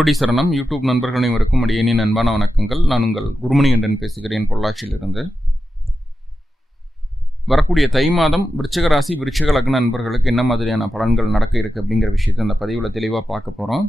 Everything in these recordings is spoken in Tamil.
குருடி சரணம். யூடியூப் நண்பர்கள் அனைவருக்கும் அடியேனின் அன்பான வணக்கங்கள். நான் உங்கள் குருமணிகண்டன் பேசுகிறேன் பொள்ளாச்சியிலிருந்து. வரக்கூடிய தை மாதம் விருச்சக ராசி விருச்சிக லக்ன நண்பர்களுக்கு என்ன மாதிரியான பலன்கள் நடக்க இருக்கு அப்படிங்கிற விஷயத்தை இந்த பதிவில் தெளிவாக பார்க்க போகிறோம்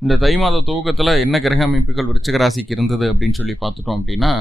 இந்த தை மாத துவக்கத்தில் என்ன கிரக அமைப்புகள் விருச்சக ராசிக்கு இருந்தது அப்படின்னு சொல்லி பார்த்துட்டோம் அப்படின்னா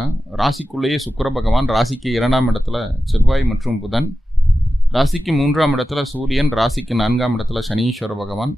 ராசிக்குள்ளேயே சுக்கர பகவான் ராசிக்கு இரண்டாம் இடத்துல செவ்வாய் மற்றும் புதன். ராசிக்கு மூன்றாம் இடத்துல சூரியன் ராசிக்கு நான்காம் இடத்துல சனீஸ்வர பகவான்.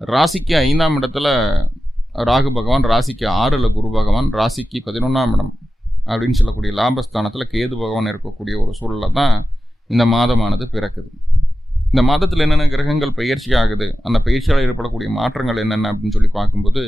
ராசிக்கு ஐந்தாம் இடத்துல ராகு பகவான் ராசிக்கு ஆறில் குரு பகவான் ராசிக்கு பதினொன்றாம் இடம் அப்படின்னு சொல்லக்கூடிய லாபஸ்தானத்தில் கேது பகவான் இருக்கக்கூடிய ஒரு சூழலில் தான் இந்த மாதமானது பிறக்குது. இந்த மாதத்தில் என்னென்ன கிரகங்கள் பயிற்சி ஆகுது அந்த பயிற்சியால் ஏற்படக்கூடிய மாற்றங்கள் என்னென்ன அப்படின்னு சொல்லி பார்க்கும்போது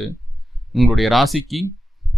உங்களுடைய ராசிக்கு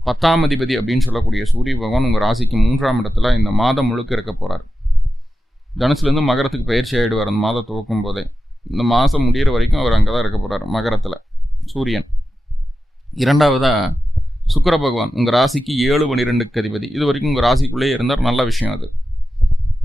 பத்தாம் அதிபதி அப்படின்னு சொல்லக்கூடிய சூரிய பகவான் உங்கள் ராசிக்கு மூன்றாம் இடத்துல இந்த மாதம் முழுக்க இருக்க போகிறார் தனுசுலேருந்து மகரத்துக்கு பயிற்சி ஆகிடுவார் அந்த மாதம் துவக்கும் போதே. இந்த மாதம் முடிகிற வரைக்கும் அவர் அங்கே தான் இருக்க போகிறார் மகரத்தில். சூரியன். இரண்டாவதாக சுக்கர பகவான் உங்கள் ராசிக்கு ஏழு பன்னிரெண்டுக்கு அதிபதி. இது வரைக்கும் உங்கள் ராசிக்குள்ளேயே இருந்தார் நல்ல விஷயம் அது.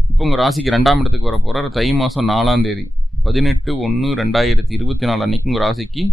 இப்போ உங்கள் ராசிக்கு ரெண்டாம் இடத்துக்கு வர போகிறார் தை மாதம் நாலாம் தேதி. பதினெட்டு ஒன்று ரெண்டாயிரத்தி இருபத்தி நாலு அன்னைக்கு உங்கள் ராசிக்கு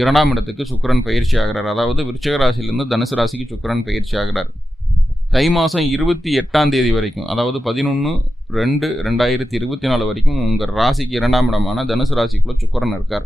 இரண்டாம் இடத்துக்கு சுக்கரன் பயிற்சி ஆகிறார். அதாவது விருச்சக ராசியிலேருந்து தனுசு ராசிக்கு சுக்கரன் பயிற்சி ஆகிறார். தை மாதம் இருபத்தி எட்டாம் தேதி வரைக்கும் அதாவது பதினொன்று ரெண்டு ரெண்டாயிரத்தி இருபத்தி நாலு வரைக்கும் உங்கள் ராசிக்கு இரண்டாம் இடமான தனுசு ராசிக்குள்ள சுக்கரன் இருக்கார்.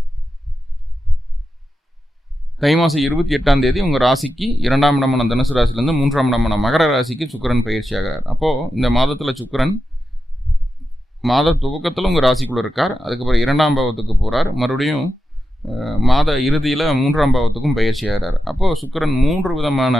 தை மாதம் இருபத்தி எட்டாம் தேதி உங்கள் ராசிக்கு இரண்டாம் இடமான தனுசு ராசிலேருந்து மூன்றாம் இடமான மகர ராசிக்கு சுக்கரன் பயிற்சி ஆகிறார். அப்போது இந்த மாதத்தில் சுக்கரன் மாத துவக்கத்தில் உங்கள் ராசிக்குள்ளே இருக்கார். அதுக்கப்புறம் இரண்டாம் பாவத்துக்கு போகிறார் மறுபடியும் மாத இறுதியில் மூன்றாம் பாவத்துக்கும் பயிற்சி ஆகிறார். அப்போது சுக்கரன் மூன்று விதமான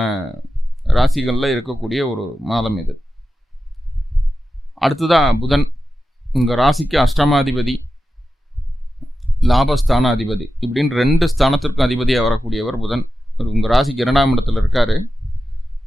ராசிகளில் இருக்கக்கூடிய ஒரு மாதம் இது. அடுத்ததான் புதன். உங்கள் ராசிக்கு அஷ்டமாதிபதி லாபஸ்தான அதிபதி இப்படின்னு ரெண்டு ஸ்தானத்திற்கும் அதிபதியாக வரக்கூடியவர் புதன். உங்கள் ராசிக்கு இரண்டாம் இடத்துல இருக்கார்.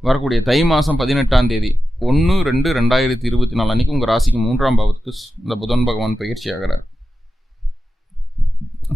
வரக்கூடிய தை மாதம் பதினெட்டாம் தேதி ஒன்று ரெண்டு ரெண்டாயிரத்தி இருபத்தி நாலு அன்னைக்கு உங்கள் ராசிக்கு மூன்றாம் பாவத்துக்கு இந்த புதன் பகவான் பயிற்சி ஆகிறார்.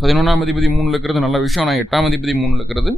பதினொன்றாம் அதிபதி மூணில் இருக்கிறது நல்ல விஷயம் ஆனால் எட்டாம் அதிபதி மூணில் இருக்கிறது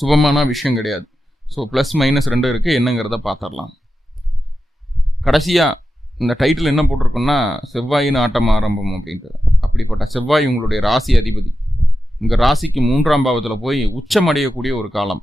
சுபமான விஷயம் கிடையாது. ஸோ ப்ளஸ் மைனஸ் ரெண்டு இருக்குது என்னங்கிறத பார்த்துடலாம் கடைசியாக இந்த டைட்டில் என்ன போட்டிருக்குன்னா செவ்வாயின் ஆட்டம் ஆரம்பம் அப்படின்ட்டு அப்படிப்பட்ட செவ்வாய் உங்களுடைய ராசி அதிபதி. உங்கள் ராசிக்கு மூன்றாம் பாவத்தில் போய் உச்சமடையக்கூடிய ஒரு காலம்.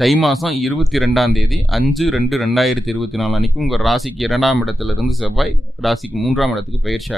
தை மாதம் இருபத்தி ரெண்டாம் தேதி அஞ்சு ரெண்டு ரெண்டாயிரத்தி இருபத்தி நாலு அன்னைக்கு உங்கள் ராசிக்கு இரண்டாம் இடத்துலேருந்து செவ்வாய் ராசிக்கு மூன்றாம் இடத்துக்கு பயிற்சி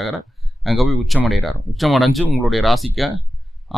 அங்கே போய் உச்சமடைகிறார். உச்சமடைஞ்சு உங்களுடைய ராசிக்கு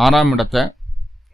ஆறாம் இடத்தை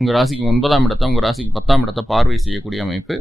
உங்கள் ராசிக்கு ஒன்பதாம் இடத்தை உங்கள் ராசிக்கு பத்தாம் இடத்தை பார்வை செய்யக்கூடிய அமைப்பு.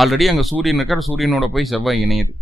ஆல்ரெடி அங்கே சூரியன் இருக்கிற சூரியனோட போய் செவ்வாய் இணையுது.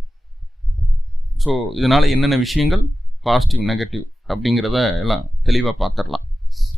ஸோ இதனால் என்னென்ன விஷயங்கள்? பாசிட்டிவ் நெகட்டிவ் அப்படிங்கிறத எல்லாம் தெளிவாக பார்த்துடலாம்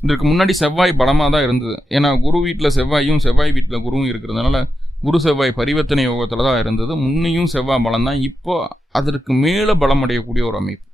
இதற்கு முன்னாடி செவ்வாய் பலமாக தான் இருந்தது. ஏன்னா குரு வீட்டில் செவ்வாயும் செவ்வாய் வீட்டில் குருவும் இருக்கிறதுனால குரு செவ்வாய் பரிவர்த்தனை யோகத்தில் தான் இருந்தது. முன்னையும் செவ்வாய் பலம் தான் இப்போ அதற்கு மேலே பலம் அடையக்கூடிய ஒரு அமைப்பு.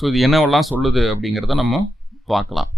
ஸோ இது என்னவெல்லாம் சொல்லுது அப்படிங்கிறத நம்ம பார்க்கலாம்.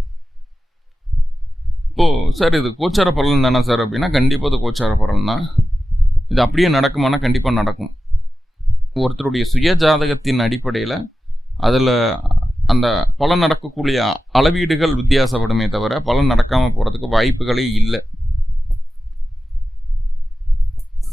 இப்போது சார் இது கோச்சார பலன் தானே சார் அப்படின்னா கண்டிப்பாக அது கோச்சார பலன் தான். இது அப்படியே நடக்குமானா கண்டிப்பாக நடக்கும். ஒருத்தருடைய சுய ஜாதகத்தின் அடிப்படையில் அதில் அந்த பலன் நடக்கக்கூடிய அளவீடுகள் வித்தியாசப்படுமே தவிர பலன் நடக்காமல் போகிறதுக்கு வாய்ப்புகளே இல்லை.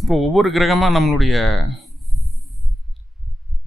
இப்போ ஒவ்வொரு கிரகமாக நம்மளுடைய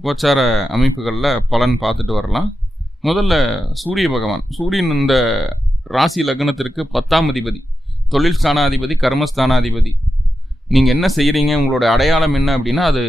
கோச்சார அமைப்புகளில் பலன் பார்த்துட்டு வரலாம். முதல்ல சூரிய பகவான். சூரியன் இந்த ராசி லக்னத்திற்கு பத்தாம் அதிபதி தொழில் ஸ்தானாதிபதி கர்மஸ்தானாதிபதி. நீங்கள் என்ன செய்கிறீங்க உங்களோட அடையாளம் என்ன அப்படின்னா அது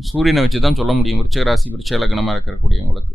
சூரியனை வச்சு தான் சொல்ல முடியும். விருச்சக ராசி விருச்சக லக்னமாக இருக்கக்கூடியவங்களுக்கு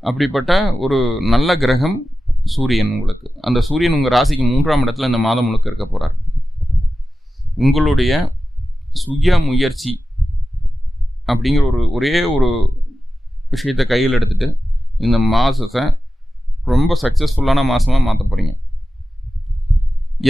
அப்படிப்பட்ட ஒரு நல்ல கிரகம் சூரியன் உங்களுக்கு. அந்த சூரியன் உங்கள் ராசிக்கு மூன்றாம் இடத்துல இந்த மாதம் முழுக்க இருக்க போகிறார் உங்களுடைய சுய முயற்சி அப்படிங்கிற ஒரு ஒரே ஒரு விஷயத்தை கையில் எடுத்துகிட்டு இந்த மாதத்தை ரொம்ப சக்ஸஸ்ஃபுல்லான மாதமாக மாற்ற போகிறீங்க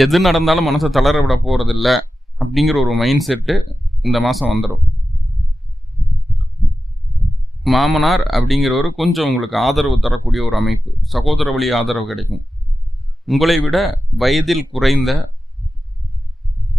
எது நடந்தாலும் மனசை தளர விட போகிறதில்ல அப்படிங்கிற ஒரு மைண்ட் செட்டு இந்த மாதம் வந்துடும் மாமனார் அப்படிங்கிறவர் கொஞ்சம் உங்களுக்கு ஆதரவு தரக்கூடிய ஒரு அமைப்பு. சகோதர வழி ஆதரவு கிடைக்கும். உங்களை விட வயதில் குறைந்த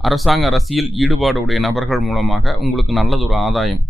அரசாங்க அரசியல் ஈடுபாடு உடைய நபர்கள் மூலமாக உங்களுக்கு நல்லது ஒரு ஆதாயம்.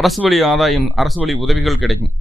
அரசு வழி ஆதாயம் அரசு வழி உதவிகள் கிடைக்கும்.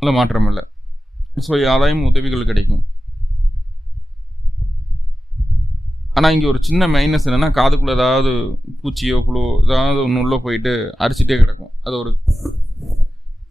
இல்லை மாற்றம் ஸோ அரசு ஆதாயம் உதவிகள் கிடைக்கும். ஆனால் இங்கே ஒரு சின்ன மைனஸ் என்னென்னா காதுக்குள்ளே ஏதாவது பூச்சியோ புழு ஏதாவது ஒன்று உள்ளே போயிட்டு அரிச்சிட்டே கிடக்கும். அது ஒரு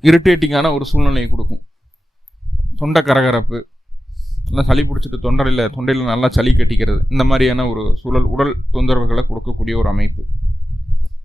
இரிட்டேட்டிங்கான ஒரு சூழ்நிலையை கொடுக்கும். தொண்டை கரகரப்பு நல்லா சளி பிடிச்சிட்டு தொண்டரையில் தொண்டையில் நல்லா சளி கட்டிக்கிறது இந்த மாதிரியான ஒரு சூழல் உடல் தொந்தரவுகளை கொடுக்கக்கூடிய ஒரு அமைப்பு.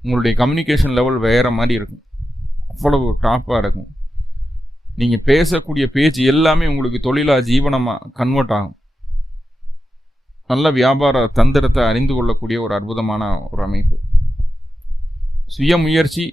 உங்களுடைய கம்யூனிகேஷன் லெவல் வேறு மாதிரி இருக்கும். அவ்வளவு டாப்பாக இருக்கும். நீங்கள் பேசக்கூடிய பேச்சு எல்லாமே உங்களுக்கு தொழிலாக ஜீவனமாக கன்வெர்ட் ஆகும். நல்ல வியாபார தந்திரத்தை அறிந்து கொள்ளக்கூடிய ஒரு அற்புதமான ஒரு அமைப்பு. சுய முயற்சி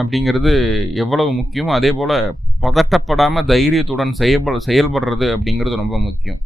அப்படிங்கிறது எவ்வளவு முக்கியமோ? அதே போல் பதட்டப்படாமல் தைரியத்துடன் செயல்பட செயல்படுறது அப்படிங்கிறது ரொம்ப முக்கியம்.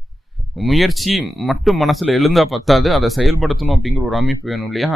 முயற்சி மட்டும் மனசில் எழுந்தால் பத்தாது. அதை செயல்படுத்தணும் அப்படிங்கிற ஒரு அமைப்பு வேணும் இல்லையா?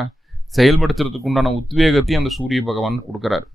செயல்படுத்துறதுக்கு உண்டான உத்வேகத்தையும் அந்த சூரிய பகவான் கொடுக்குறாரு.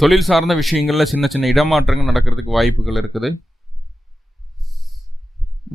தொழில் சார்ந்த விஷயங்களில் சின்ன சின்ன இடமாற்றங்கள் நடக்கிறதுக்கு வாய்ப்புகள் இருக்குது.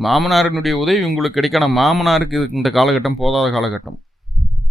மாமனாரினுடைய உதவி உங்களுக்கு கிடைக்கான மாமனாருக்கு இந்த காலகட்டம் போதாத காலகட்டம்.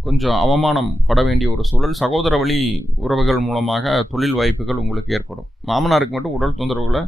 கொஞ்சம் அவமானம் பட வேண்டிய ஒரு சூழல். சகோதர வழி உறவுகள் மூலமாக தொழில் வாய்ப்புகள் உங்களுக்கு ஏற்படும். மாமனாருக்கு மட்டும் உடல் தொந்தரவுகளை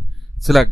சில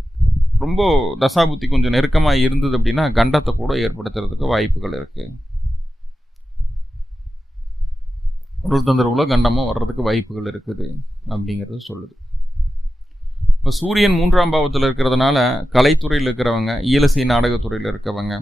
ரொம்ப தசாபுத்தி கொஞ்சம் நெருக்கமாக இருந்தது அப்படின்னா கண்டத்தை கூட ஏற்படுத்துறதுக்கு வாய்ப்புகள் இருக்குது உடல் தொந்தரவுல கண்டமும் வர்றதுக்கு வாய்ப்புகள் இருக்குது அப்படிங்கிறது சொல்லுது. இப்போ சூரியன் மூன்றாம் பாவத்தில் இருக்கிறதுனால கலைத்துறையில் இருக்கிறவங்க இயலசை நாடகத்துறையில் இருக்கவங்க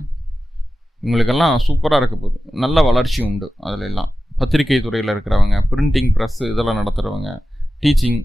இவங்களுக்கெல்லாம் சூப்பராக இருக்க போகுது. நல்ல வளர்ச்சி உண்டு அதில் எல்லாம் பத்திரிகை துறையில் இருக்கிறவங்க பிரிண்டிங் ப்ரெஸ் இதெல்லாம் நடத்துகிறவங்க டீச்சிங்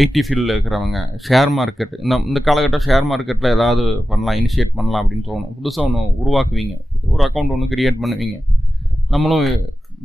ஐடி ஃபீல்டில் இருக்கிறவங்க ஷேர் மார்க்கெட் இந்த இந்த காலகட்டம் ஷேர் மார்க்கெட்டில் ஏதாவது பண்ணலாம் இனிஷியேட் பண்ணலாம் அப்படின்னு தோணும். புதுசாக ஒன்று உருவாக்குவீங்க. ஒரு அக்கௌண்ட் ஒன்று கிரியேட் பண்ணுவீங்க. நம்மளும்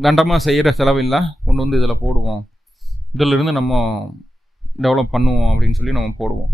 தண்டமாக செய்கிற செலவில்லாம் கொண்டு வந்து இதில் போடுவோம். இதிலிருந்து நம்ம டெவலப் பண்ணுவோம் அப்படின்னு சொல்லி நம்ம போடுவோம்.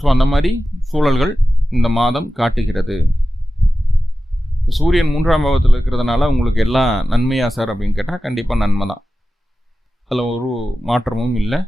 ஸோ அந்த மாதிரி சூழல்கள் இந்த மாதம் காட்டுகிறது. சூரியன் மூன்றாம் பாவத்தில் இருக்கிறதுனால உங்களுக்கு எல்லாம் நன்மையா சார் அப்படின்னு கேட்டால் கண்டிப்பாக நன்மை தான் அதில் ஒரு மாற்றமும் இல்லை.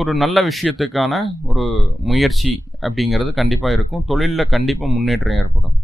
ஒரு நல்ல விஷயத்துக்கான ஒரு முயற்சி அப்படிங்கிறது கண்டிப்பாக இருக்கும். தொழிலில் கண்டிப்பாக முன்னேற்றம் ஏற்படும்.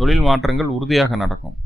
தொழில் மாற்றங்கள் உறுதியாக நடக்கும்.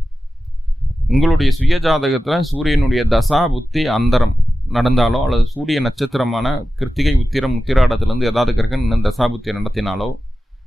உங்களுடைய சுய ஜாதகத்தில் சூரியனுடைய தசா புத்தி அந்தரம் நடந்தாலோ அல்லது சூரிய நட்சத்திரமான கிருத்திகை உத்திரம் உத்திராடத்திலிருந்து ஏதாவது கிரகம் இன்னும் தசாபுத்தி நடத்தினாலோ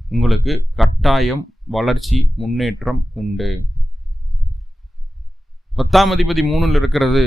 உங்களுக்கு கட்டாயம் வளர்ச்சி முன்னேற்றம் உண்டு. பத்தாம் அதிபதி மூணில் இருக்கிறது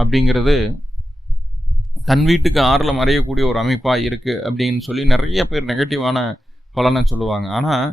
அப்படிங்கிறது தன் வீட்டுக்கு ஆறில் மறையக்கூடிய ஒரு அமைப்பாக இருக்குது அப்படின்னு சொல்லி நிறைய பேர் நெகட்டிவான பலனை சொல்லுவாங்க. ஆனால்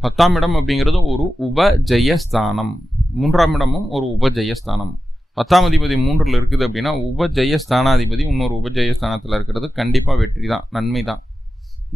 பத்தாம் இடம் அப்படிங்கிறது ஒரு உபஜயஸ்தானம் மூன்றாம் இடமும் ஒரு உபஜயஸ்தானம். பத்தாம் அதிபதி மூன்றில் இருக்குது அப்படின்னா உபஜய ஸ்தானாதிபதி இன்னொரு உபஜய ஸ்தானத்தில் இருக்கிறது கண்டிப்பாக வெற்றி தான் நன்மை தான்.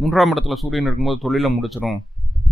மூன்றாம் இடத்துல சூரியன் இருக்கும்போது தொழிலை முடிச்சிடும்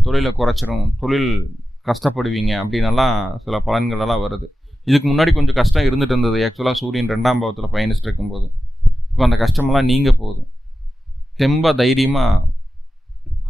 தொழிலை குறைச்சிரும் தொழில் கஷ்டப்படுவீங்க அப்படின்னலாம் சில பலன்களெல்லாம் வருது. இதுக்கு முன்னாடி கொஞ்சம் கஷ்டம் இருந்துட்டு இருந்தது. ஆக்சுவலாக சூரியன் ரெண்டாம் பாவத்தில் பயணிச்சுட்டு இருக்கும்போது. இப்போ அந்த கஷ்டமெல்லாம் நீங்க போகுது தெம்ப தைரியமாக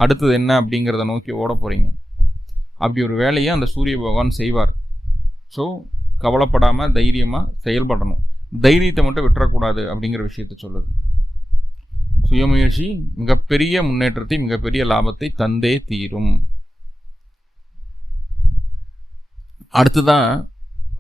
அடுத்தது என்ன அப்படிங்கிறத நோக்கி ஓட போகிறீங்க அப்படி ஒரு வேலையை அந்த சூரிய பகவான் செய்வார். ஸோ கவலைப்படாமல் தைரியமாக செயல்படணும். தைரியத்தை மட்டும் விட்டுறக்கூடாது அப்படிங்கிற விஷயத்த சொல்லுது. சுயமுயற்சி மிகப்பெரிய முன்னேற்றத்தை மிகப்பெரிய லாபத்தை தந்தே தீரும். அடுத்ததான்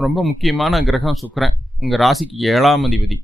ரொம்ப முக்கியமான கிரகம் சுக்கரன். உங்கள் ராசிக்கு ஏழாம் அதிபதி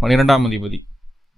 பன்னிரெண்டாம் அதிபதி.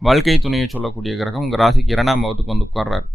வாழ்க்கை துணையை சொல்லக்கூடிய கிரகம் உங்கள் ராசிக்கு இரண்டாம் பாவத்துக்கு வந்து உட்கார்றாரு.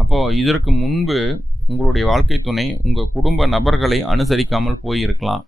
அப்போது இதற்கு முன்பு உங்களுடைய வாழ்க்கை துணை உங்கள் குடும்ப நபர்களை அனுசரிக்காமல் போயிருக்கலாம்.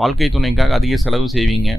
வாழ்க்கை துணைக்காக அதிக செலவு செய்வீங்க.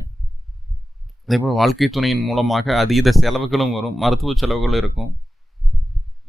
அதேபோல் வாழ்க்கை துணையின் மூலமாக அதீத செலவுகளும் வரும். மருத்துவ செலவுகளும் இருக்கும்.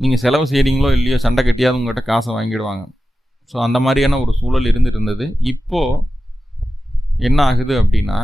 நீங்கள் செலவு செய்கிறீங்களோ இல்லையோ சண்டை கட்டியாவது உங்கள்கிட்ட காசை வாங்கிடுவாங்க. ஸோ அந்த மாதிரியான ஒரு சூழல் இருந்துட்டு இருந்தது இப்போது என்ன ஆகுது அப்படின்னா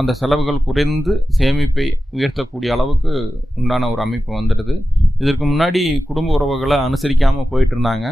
அந்த செலவுகள் குறைந்து சேமிப்பை உயர்த்தக்கூடிய அளவுக்கு உண்டான ஒரு அமைப்பு வந்துடுது. இதற்கு முன்னாடி குடும்ப உறவுகளை அனுசரிக்காமல் போயிட்டு இருந்தாங்க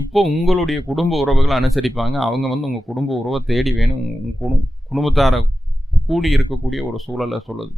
இப்போ உங்களுடைய குடும்ப உறவுகளை அனுசரிப்பாங்க. அவங்க வந்து உங்கள் குடும்ப உறவை தேடி வேணும். உங்கள் குடும் குடும்பத்தாரை கூடி இருக்கக்கூடிய ஒரு சூழலை சொல்லுது.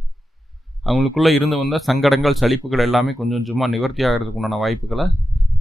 அவங்களுக்குள்ளே இருந்து வந்த சங்கடங்கள் சலிப்புகள் எல்லாமே கொஞ்சம் கொஞ்சமாக நிவர்த்தி ஆகிறதுக்கு உண்டான வாய்ப்புகளை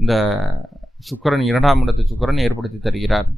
இந்த சுக்கரன் இரண்டாம் இடத்து சுக்கரன் ஏற்படுத்தி தருகிறார்.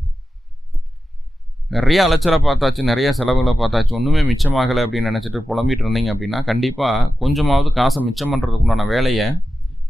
நிறைய அலைச்சலை பார்த்தாச்சு நிறைய செலவுகளை பார்த்தாச்சு. ஒன்றுமே மிச்சமாகலை அப்படின்னு நினச்சிட்டு புலம்பிட்டு இருந்தீங்க அப்படின்னா கண்டிப்பாக கொஞ்சமாவது காசை மிச்சம் பண்ணுறதுக்குண்டான வேலையை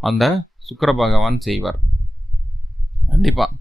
அந்த சுக்கர பகவான் செய்வார். கண்டிப்பாக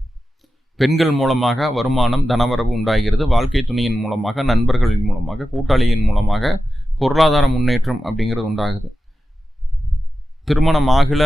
பெண்கள் மூலமாக வருமானம் தனவரவு உண்டாகிறது. வாழ்க்கை துணையின் மூலமாக நண்பர்களின் மூலமாக கூட்டாளியின் மூலமாக பொருளாதார முன்னேற்றம் அப்படிங்கிறது உண்டாகுது. திருமணம் ஆகல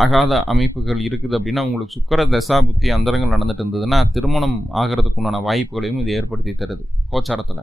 ஆகாத அமைப்புகள் இருக்குது அப்படின்னா உங்களுக்கு சுக்கர தசா புத்தி அந்தரங்கள் நடந்துட்டு இருந்ததுன்னா திருமணம் ஆகிறதுக்கு உண்டான வாய்ப்புகளையும் இது ஏற்படுத்தி தருது கோச்சாரத்தில்.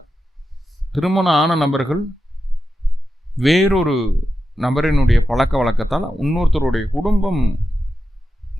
திருமணம் ஆன நபர்கள் வேறொரு நபரினுடைய பழக்க வழக்கத்தால் இன்னொருத்தருடைய குடும்பம்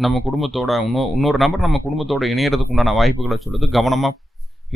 நம்ம குடும்பத்தோட இன்னொரு இன்னொரு நபர் நம்ம குடும்பத்தோட இணையறதுக்கு உண்டான வாய்ப்புகளை சொல்லுது கவனமாக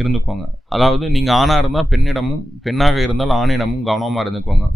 இருந்துக்கோங்க. அதாவது நீங்கள் ஆணாக இருந்தால் பெண்ணிடமும் பெண்ணாக இருந்தால் ஆணிடமும் கவனமாக இருந்துக்கோங்க.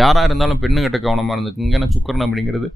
யாராக இருந்தாலும் பெண்ணுகிட்ட கவனமாக இருந்துக்குங்க. ஏன்னா சுக்கரன் அப்படிங்கிறது?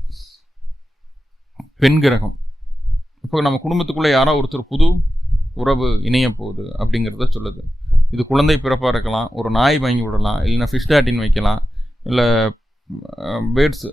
பெண் கிரகம். இப்போ நம்ம குடும்பத்துக்குள்ளே யாரோ ஒருத்தர் புது உறவு இணைய போகுது அப்படிங்கிறத சொல்லுது. இது குழந்தை பிறப்பாக இருக்கலாம் ஒரு நாய் வாங்கி விடலாம் இல்லைன்னா ஃபிஷ் டாட்டின் வைக்கலாம் இல்லை பேர்ட்ஸ்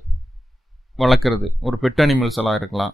வளர்க்குறது. ஒரு பெட் அனிமல்ஸ் எல்லாம் இருக்கலாம்.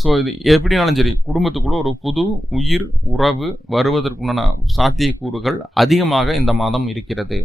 ஸோ இது எப்படினாலும் சரி குடும்பத்துக்குள்ளே ஒரு புது உயிர் உறவு வருவதற்குண்டான சாத்தியக்கூறுகள் அதிகமாக இந்த மாதம் இருக்கிறது.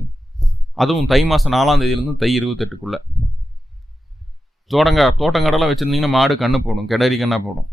அதுவும் தை மாதம் நாலாம் தேதியிலேருந்து தை இருபத்தெட்டுக்குள்ளே. தோட்டங்கா தோட்டங்காடெல்லாம் வச்சுருந்தீங்கன்னா மாடு கண்ணு போடும் கிடறி கண்ணா போடும்.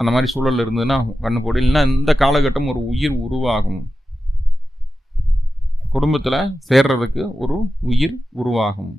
அந்த மாதிரி சூழல் இருந்ததுன்னா கண்ணு போடும். இல்லைன்னா இந்த காலகட்டம் ஒரு உயிர் உருவாகும். குடும்பத்தில் சேர்றதுக்கு ஒரு உயிர் உருவாகும்.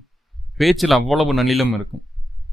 பேச்சில் அவ்வளவு நலிலும் இருக்கும்.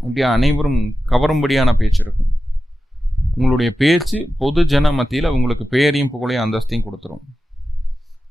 அப்படியே அனைவரும் கவரும்படியான பேச்சு இருக்கும். உங்களுடைய பேச்சு பொது ஜன மத்தியில் உங்களுக்கு பேரையும் புகழையும் அந்தஸ்தையும் கொடுத்துரும்.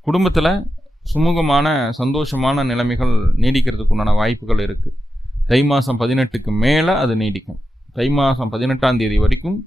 குடும்பத்தில் சுமூகமான சந்தோஷமான நிலைமைகள் நீடிக்கிறதுக்கு உண்டான வாய்ப்புகள் இருக்குது தை மாதம் பதினெட்டுக்கு மேலே அது நீடிக்கும். தை மாதம் பதினெட்டாம் தேதி வரைக்கும்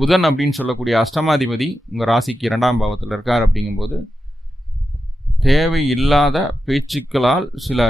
புதன் அப்படின்னு சொல்லக்கூடிய அஷ்டமாதிபதி உங்கள் ராசிக்கு இரண்டாம் பாவத்தில் இருக்கார் அப்படிங்கும்போது தேவையில்லாத பேச்சுக்களால் சில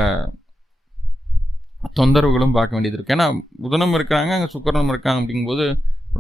தொந்தரவுகளும் பார்க்க வேண்டியது இருக்குது ஏன்னா புதனும் இருக்கிறாங்க அங்கே சுக்கரனும் இருக்காங்க அப்படிங்கும்போது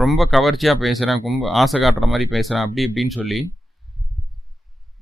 ரொம்ப கவர்ச்சியாக பேசுகிறேன் ரொம்ப ஆசை காட்டுற மாதிரி பேசுகிறேன் அப்படி இப்படின்னு சொல்லி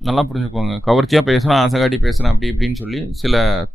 நல்லா புரிஞ்சுக்கோங்க. கவர்ச்சியாக பேசுகிறேன் ஆசை காட்டி பேசுகிறேன் அப்படி இப்படின்னு சொல்லி சில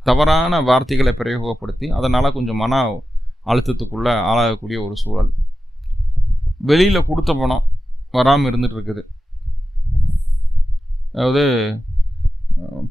தவறான வார்த்தைகளை பிரயோகப்படுத்தி அதனால் கொஞ்சம் மன அழுத்தத்துக்குள்ளே ஆளாகக்கூடிய ஒரு சூழல். வெளியில் கொடுத்த பணம் வராமல் இருந்துகிட்டு இருக்குது. அதாவது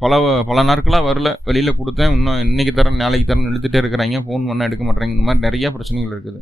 பல பல நாட்களாக வரல. வெளியில் கொடுத்தேன். இன்னும் இன்றைக்கி தரேன் நாளைக்கு தரேன் இழுத்துட்டே இருக்கிறாங்க. ஃபோன் பண்ணால் எடுக்க மாட்டேறாங்க. இந்த மாதிரி நிறையா பிரச்சனைகள் இருக்குது.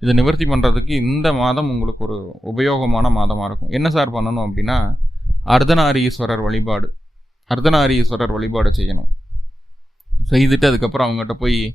இதை நிவர்த்தி பண்ணுறதுக்கு இந்த மாதம் உங்களுக்கு ஒரு உபயோகமான மாதமாக இருக்கும். என்ன சார் பண்ணணும் அப்படின்னா அர்த்தநாரீஸ்வரர் வழிபாடு. அர்த்தநாரீஸ்வரர் வழிபாடு செய்யணும். செய்துட்டு அதுக்கப்புறம் அவங்ககிட்ட போய்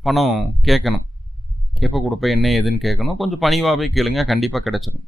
பணம் கேட்கணும். எப்போ கொடுப்பேன் என்ன ஏதுன்னு கேட்கணும். கொஞ்சம் பணிவாகவே கேளுங்க. கண்டிப்பாக கிடைச்சிடும்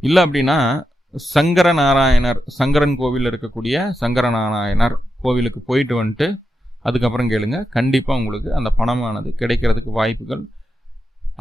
இல்லை அப்படின்னா சங்கர நாராயணர் சங்கரன் கோவிலில் இருக்கக்கூடிய சங்கர நாராயணர் கோவிலுக்கு போயிட்டு வந்துட்டு அதுக்கப்புறம் கேளுங்க கண்டிப்பாக உங்களுக்கு அந்த பணமானது கிடைக்கிறதுக்கு வாய்ப்புகள்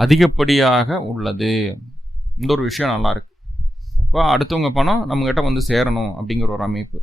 அதிகப்படியாக உள்ளது. இந்த ஒரு விஷயம் நல்லாயிருக்கு இப்போ அடுத்தவங்க பணம் நம்மக்கிட்ட வந்து சேரணும் அப்படிங்கிற ஒரு அமைப்பு.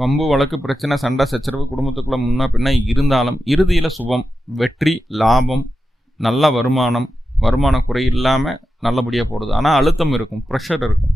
வம்பு வழக்கு பிரச்சனை சண்டை சச்சரவு குடும்பத்துக்குள்ளே முன்ன பின்ன இருந்தாலும் இறுதியில் சுபம் வெற்றி லாபம் நல்ல வருமானம் வருமான குறை இல்லாமல் நல்லபடியாக போடுது ஆனால் அழுத்தம் இருக்கும் ப்ரெஷர் இருக்கும்.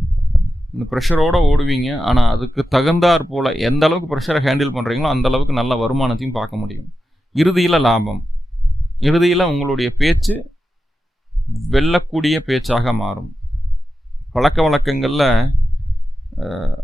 இந்த ப்ரெஷரோடு ஓடுவீங்க. ஆனால் அதுக்கு தகுந்தாற் போல் எந்த அளவுக்கு ப்ரெஷரை ஹேண்டில் பண்ணுறீங்களோ அந்த அளவுக்கு நல்ல வருமானத்தையும் பார்க்க முடியும். இறுதியில் லாபம். இறுதியில் உங்களுடைய பேச்சு வெல்லக்கூடிய பேச்சாக மாறும். பழக்க வழக்கங்களில்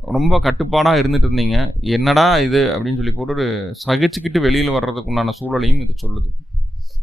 ரொம்ப கட்டுப்பாடாக இருந்துட்டு இருந்தீங்க. என்னடா இது? அப்படின்னு சொல்லி போட்டு சகிச்சுக்கிட்டு வெளியில் வர்றதுக்கு உண்டான சூழலையும் இது சொல்லுது.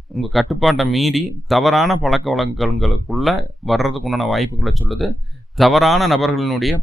உங்கள் கட்டுப்பாட்டை மீறி தவறான பழக்க வழக்கங்களுக்குள்ளே வர்றதுக்கு உண்டான வாய்ப்புகளை சொல்லுது. தவறான நபர்களினுடைய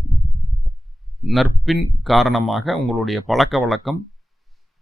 நற்பின் காரணமாக உங்களுடைய பழக்க வழக்கம்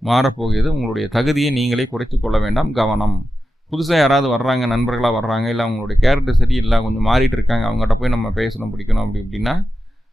மாறப்போகிறது. உங்களுடைய தகுதியை நீங்களே குறைத்து கொள்ள வேண்டாம். கவனம். புதுசாக யாராவது வர்றாங்க நண்பர்களாக வர்றாங்க இல்லை அவங்களுடைய கேரக்டர் சரியில்லை கொஞ்சம் மாறிட்டு இருக்காங்க அவங்ககிட்ட போய் நம்ம பேசணும் பிடிக்கணும் அப்படி இப்படின்னா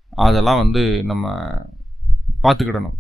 அதெல்லாம் வந்து நம்ம பார்த்துக்கிடணும்.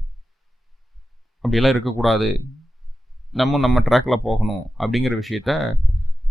அப்படியெல்லாம் இருக்கக்கூடாது. நம்ம நம்ம ட்ராக்கில் போகணும் அப்படிங்கிற விஷயத்த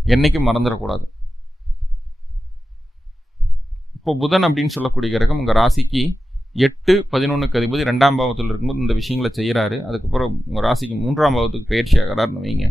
என்றைக்கும் மறந்துடக்கூடாது. இப்போ புதன் அப்படின்னு சொல்லக்கூடிய கிரகம் உங்கள் ராசிக்கு எட்டு பதினொன்றுக்கு அதிபதி ரெண்டாம் பாவத்தில் இருக்கும்போது இந்த விஷயங்களை செய்கிறாரு அதுக்கப்புறம் உங்கள் ராசிக்கு மூன்றாம் பாவத்துக்கு பயிற்சி ஆகிறாருன்னு வைங்க.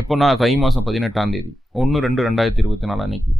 எப்போனா தை மாதம் பதினெட்டாம் தேதி. ஒன்று ரெண்டு ரெண்டாயிரத்தி இருபத்தி நாலு அன்னைக்கு.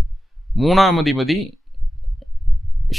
மூணாம் அதிபதி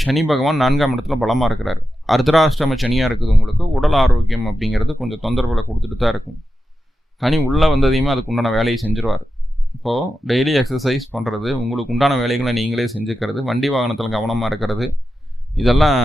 சனி பகவான் நான்காம் இடத்துல பலமாக இருக்கிறார். அர்த்தராஷ்டம சனியாக இருக்குது உங்களுக்கு. உடல் ஆரோக்கியம் அப்படிங்கிறது கொஞ்சம் தொந்தரவுகளை கொடுத்துட்டு தான் இருக்கும். கனி உள்ளே வந்ததையுமே அதுக்கு உண்டான வேலையை செஞ்சுருவார். இப்போது டெய்லி எக்ஸசைஸ் பண்ணுறது உங்களுக்கு உண்டான வேலைகளை நீங்களே செஞ்சுக்கிறது வண்டி வாகனத்தில் கவனமாக இருக்கிறது இதெல்லாம்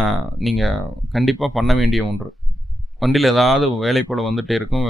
நீங்கள் கண்டிப்பாக பண்ண வேண்டிய ஒன்று. வண்டியில் ஏதாவது வேலை போல் வந்துகிட்டே இருக்கும்.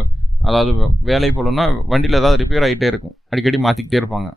அதாவது வேலை போலன்னா வண்டியில் ஏதாவது ரிப்பேர் ஆகிட்டே இருக்கும். அடிக்கடி மாற்றிக்கிட்டே இருப்பாங்க.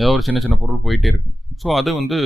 ஏதோ ஒரு சின்ன சின்ன பொருள் போயிட்டே இருக்கும். ஸோ அது வந்து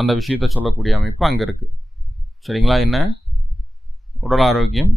அந்த விஷயத்த சொல்லக்கூடிய அமைப்பு அங்கே இருக்குது சரிங்களா? என்ன? உடல் ஆரோக்கியம்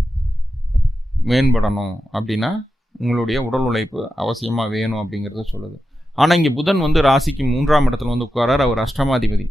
மேம்படணும் அப்படின்னா உங்களுடைய உடல் உழைப்பு அவசியமாக வேணும் அப்படிங்கிறத சொல்லுது. ஆனால் இங்கே புதன் வந்து ராசிக்கு மூன்றாம் இடத்துல வந்து உட்காரார் அவர் அஷ்டமாதிபதி.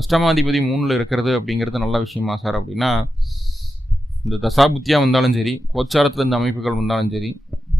அஷ்டமாதிபதி மூணில் இருக்கிறது அப்படிங்கிறது நல்ல விஷயமா சார்? அப்படின்னா இந்த தசாபுத்தியாக வந்தாலும் சரி கோச்சாரத்தில் இந்த அமைப்புகள் வந்தாலும் சரி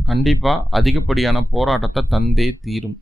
கண்டிப்பாக அதிகப்படியான போராட்டத்தை தந்தே தீரும்.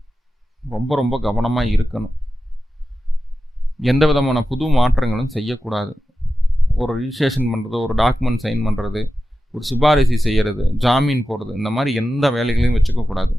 ரொம்ப ரொம்ப கவனமாக இருக்கணும். எந்த விதமான புது மாற்றங்களும் செய்யக்கூடாது. ஒரு ரிஜிஸ்ட்ரேஷன் பண்ணுறது ஒரு டாக்குமெண்ட் சைன் பண்ணுறது ஒரு சிபாரிசு செய்கிறது ஜாமீன் போடுறது இந்த மாதிரி எந்த வேலைகளையும் வச்சுக்கக்கூடாது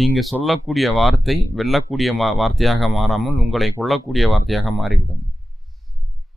நீங்கள் சொல்லக்கூடிய வார்த்தை வெல்லக்கூடிய வார்த்தையாக மாறாமல் உங்களை கொல்லக்கூடிய வார்த்தையாக மாறிவிடும்.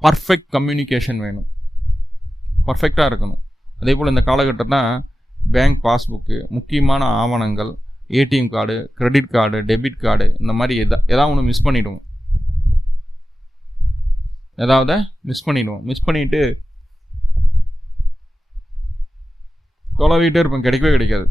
பர்ஃபெக்ட் கம்யூனிகேஷன் வேணும். பர்ஃபெக்டாக இருக்கணும். அதே போல் இந்த காலகட்டத்தில் பேங்க் பாஸ்புக்கு முக்கியமான ஆவணங்கள் ATM card credit card debit card இந்த மாதிரி எதா எதாவது ஒன்று மிஸ் பண்ணிவிடுவோம் ஏதாவது மிஸ் பண்ணிவிடுவோம் மிஸ் பண்ணிவிட்டு தொலைவிட்டே இருப்பேன். கிடைக்கவே கிடைக்காது.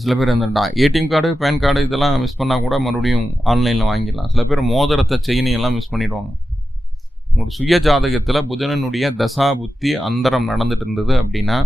சில பேர் அந்த ஏடிஎம் கார்டு பேன் கார்டு இதெல்லாம் மிஸ் பண்ணால் கூட மறுபடியும் ஆன்லைனில் வாங்கிடலாம். சில பேர் மோதிரத்தை செயினையெல்லாம் மிஸ் பண்ணிடுவாங்க. உங்களோட சுய ஜாதகத்தில் புதனனுடைய தசா புத்தி அந்தரம் நடந்துட்டு இருந்தது அப்படின்னா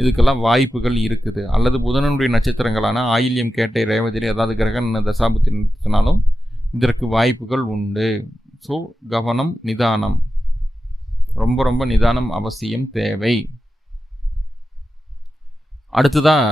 இதுக்கெல்லாம் வாய்ப்புகள் இருக்குது. அல்லது புதனனுடைய நட்சத்திரங்களான ஆயில்யம் கேட்டை ரேவதிரி ஏதாவது கிரகன் தசாபுத்தி நடத்தினாலும் இதற்கு வாய்ப்புகள் உண்டு. ஸோ கவனம் நிதானம். ரொம்ப ரொம்ப நிதானம் அவசியம் தேவை. அடுத்துதான்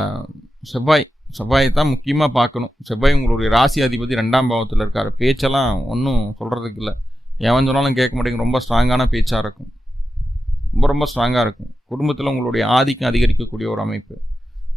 செவ்வாய். செவ்வாயை தான் முக்கியமாக பார்க்கணும். செவ்வாய் உங்களுடைய ராசி அதிபதி ரெண்டாம் பாவத்தில் இருக்கார். பேச்செல்லாம் ஒன்றும் சொல்கிறதுக்கு இல்லை. எவன் சொன்னாலும் கேட்க மாட்டேங்க ரொம்ப ஸ்ட்ராங்கான பேச்சாக இருக்கும். ரொம்ப ரொம்ப ஸ்ட்ராங்காக இருக்கும். குடும்பத்தில் உங்களுடைய ஆதிக்கம் அதிகரிக்கக்கூடிய ஒரு அமைப்பு.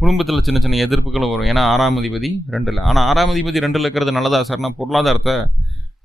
குடும்பத்தில் சின்ன சின்ன எதிர்ப்புகள் வரும். ஏன்னா ஆறாம் அதிபதி ரெண்டில். ஆனால் ஆறாம் அதிபதி ரெண்டில் இருக்கிறது நல்லதா நான் பொருளாதாரத்தை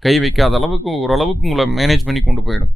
கை வைக்காத அளவுக்கு ஓரளவுக்கு உங்களை மேனேஜ் பண்ணி கொண்டு போயிடும்.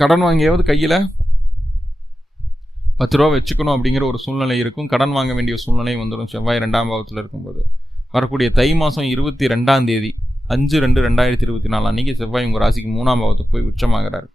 கடன் வாங்கியாவது கையில் பத்து ரூபா வச்சுக்கணும் அப்படிங்கிற ஒரு சூழ்நிலை இருக்கும். கடன் வாங்க வேண்டிய சூழ்நிலை வந்துடும் செவ்வாய் ரெண்டாம் பாவத்தில் இருக்கும்போது. வரக்கூடிய தை மாதம் இருபத்தி ரெண்டாம் தேதி அஞ்சு ரெண்டு ரெண்டாயிரத்தி இருபத்தி நாலு அன்றைக்கி செவ்வாய் உங்கள் ராசிக்கு மூணாம் பாவத்துக்கு போய் உச்சமாகிறார்.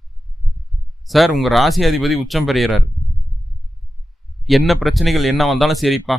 சார் உங்கள் ராசி அதிபதி உச்சம் பெறுகிறார். என்ன பிரச்சனைகள் என்ன வந்தாலும் சரிப்பா.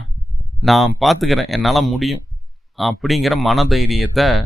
நான் பார்த்துக்கிறேன் என்னால் முடியும். அப்படிங்கிற மனதைரியத்தை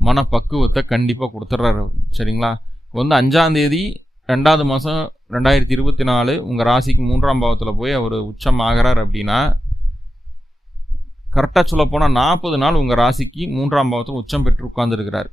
மனப்பக்குவத்தை கண்டிப்பாக கொடுத்துட்றாரு அவர். சரிங்களா? வந்து அஞ்சாந்தேதி ரெண்டாவது மாதம் ரெண்டாயிரத்தி இருபத்தி நாலு உங்கள் ராசிக்கு மூன்றாம் பாவத்தில் போய் அவர் உச்சம் ஆகிறார் அப்படின்னா கரெக்டாக சொல்ல போனால் நாற்பது நாள் உங்கள் ராசிக்கு மூன்றாம் பாவத்தில் உச்சம் பெற்று உட்கார்ந்துருக்கிறார்.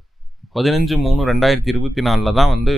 பதினஞ்சு மூணு ரெண்டாயிரத்தி இருபத்தி நாலில் தான் வந்து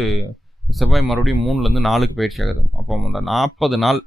செவ்வாய் மறுபடியும் மூணுலேருந்து நாலுக்கு பயிற்சி ஆகுது. அப்போ அந்த நாற்பது நாள்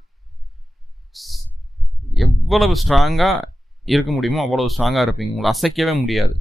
எவ்வளவு ஸ்ட்ராங்காக இருக்க முடியுமோ அவ்வளவு ஸ்ட்ராங்காக இருப்பீங்க. உங்களை அசைக்கவே முடியாது.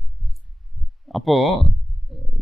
அப்போது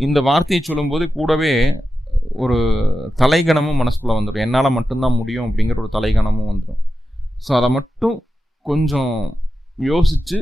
இந்த வார்த்தையை சொல்லும்போது கூடவே ஒரு தலைகணமும் மனசுக்குள்ளே வந்துடும் என்னால் மட்டும்தான் முடியும் அப்படிங்கிற ஒரு தலைகணமும் வந்துடும் ஸோ அதை மட்டும் கொஞ்சம் யோசித்து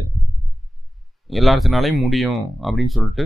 எல்லாத்தினாலையும் முடியும் அப்படின்னு சொல்லிட்டு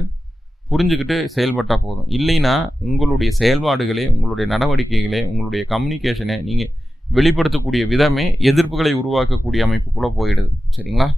புரிஞ்சுக்கிட்டு செயல்பட்டால் போதும். இல்லைன்னா உங்களுடைய செயல்பாடுகளே உங்களுடைய நடவடிக்கைகளே உங்களுடைய கம்யூனிகேஷனை நீங்கள் வெளிப்படுத்தக்கூடிய விதமே எதிர்ப்புகளை உருவாக்கக்கூடிய அமைப்புக்குள்ளே போயிடுது. சரிங்களா?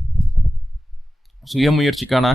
சுயமுயற்சிக்கான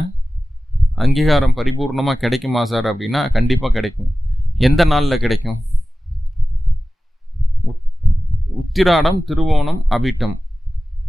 அங்கீகாரம் பரிபூர்ணமாக கிடைக்குமா சார் அப்படின்னா கண்டிப்பாக கிடைக்கும். எந்த நாளில் கிடைக்கும்? உத்திராடம் திருவோணம் அவிட்டம்.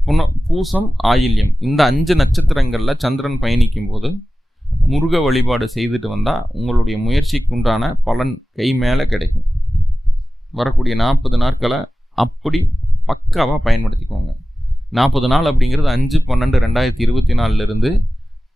புன பூசம் ஆயில்யம். இந்த அஞ்சு நட்சத்திரங்களில் சந்திரன் பயணிக்கும் போது முருக வழிபாடு செய்துட்டு வந்தால் உங்களுடைய முயற்சிக்குண்டான பலன் கை மேலே கிடைக்கும். வரக்கூடிய நாற்பது நாட்களை அப்படி பக்காவாக பயன்படுத்திக்கோங்க. நாற்பது நாள் அப்படிங்கிறது அஞ்சு பன்னெண்டு ரெண்டாயிரத்தி இருபத்தி நாலுலேருந்து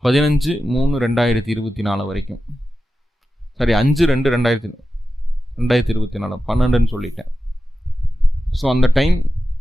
பதினஞ்சு மூணு ரெண்டாயிரத்தி இருபத்தி நாலு வரைக்கும். சரி அஞ்சு ரெண்டு ரெண்டாயிரத்தி ரெண்டாயிரத்தி இருபத்தி நாலு பன்னெண்டுன்னு சொல்லிட்டேன். ஸோ அந்த டைம்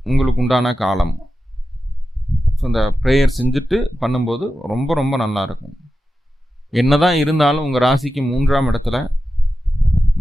உங்களுக்கு உண்டான காலம். ஸோ அந்த ப்ரேயர் செஞ்சுட்டு பண்ணும்போது ரொம்ப ரொம்ப நல்லாயிருக்கும் என்ன தான் இருந்தாலும் உங்கள் ராசிக்கு மூன்றாம் இடத்துல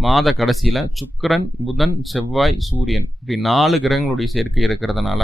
மாத கடைசியில் சுக்கரன் புதன் செவ்வாய் சூரியன் இப்படி நாலு கிரகங்களுடைய சேர்க்கை இருக்கிறதுனால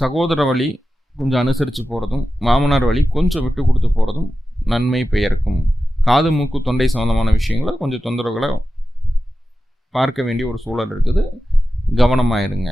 சகோதர வழி கொஞ்சம் அனுசரித்து போகிறதும் மாமனார் வழி கொஞ்சம் விட்டு கொடுத்து போகிறதும் நன்மை பெயர்க்கும். காது மூக்கு தொண்டை சம்மந்தமான விஷயங்களை கொஞ்சம் தொந்தரவுகளை பார்க்க வேண்டிய ஒரு சூழல் இருக்குது. கவனமாக இருங்க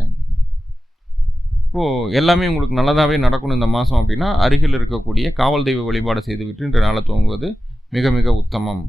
இப்போது எல்லாமே உங்களுக்கு நல்லதாகவே நடக்கணும் இந்த மாதம் அப்படின்னா அருகில் இருக்கக்கூடிய காவல் தெய்வ வழிபாடு செய்துவிட்டு இன்று நாளை தூங்குவது மிக மிக உத்தமம்.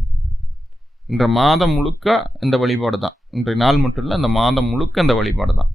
இன்ற மாதம் முழுக்க இந்த வழிபாடு தான். இன்றைய நாள் மட்டும் இல்லை இந்த மாதம் முழுக்க இந்த வழிபாடு தான்.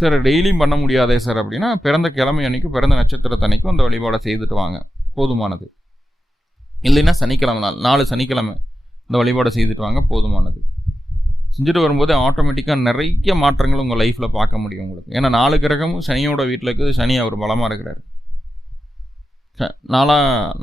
சார் டெய்லியும் பண்ண முடியாதே சார் அப்படின்னா பிறந்த கிழமை அன்னைக்கு பிறந்த நட்சத்திரத்தன்னைக்கும் அந்த வழிபாடை செய்துட்டு வாங்க. போதுமானது. இல்லைன்னா சனிக்கிழமை நாள் நாலு சனிக்கிழமை இந்த வழிபாடு செய்துட்டு வாங்க போதுமானது. செஞ்சுட்டு வரும்போது ஆட்டோமேட்டிக்காக நிறைய மாற்றங்கள் உங்கள் லைஃப்பில் பார்க்க முடியும் உங்களுக்கு. ஏன்னா நாலு கிரகமும் சனியோட வீட்டில் இருக்குது சனி அவர் பலமாக இருக்கிறார். நாலா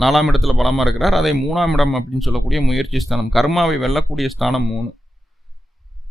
நாலாம் இடத்துல பலமாக இருக்கிறார். அதே மூணாம் இடம் அப்படின்னு சொல்லக்கூடிய முயற்சி ஸ்தானம் கர்மாவை வெல்லக்கூடிய ஸ்தானம் மூணு.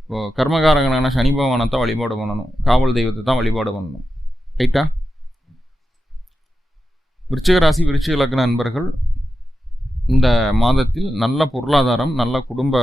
இப்போ கர்மகாரகனான சனி பகவானை தான் வழிபாடு பண்ணணும். காவல் தெய்வத்தை தான் வழிபாடு பண்ணணும். ரைட்டா விருச்சிக ராசி விருச்சிக லக்ன நண்பர்கள் இந்த மாதத்தில் நல்ல பொருளாதாரம் நல்ல குடும்ப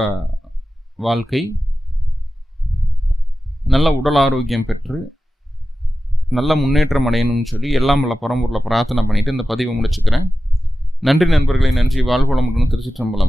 வாழ்க்கை நல்ல உடல் ஆரோக்கியம் பெற்று நல்ல முன்னேற்றம் அடையணும்னு சொல்லி எல்லாம் உள்ள பரம்பூரில் பிரார்த்தனை பண்ணிவிட்டு இந்த பதிவை முடிச்சுக்கிறேன். நன்றி நண்பர்களை நன்றி. வாழ்வளமுடன் திருச்சிற்றம்பலம்.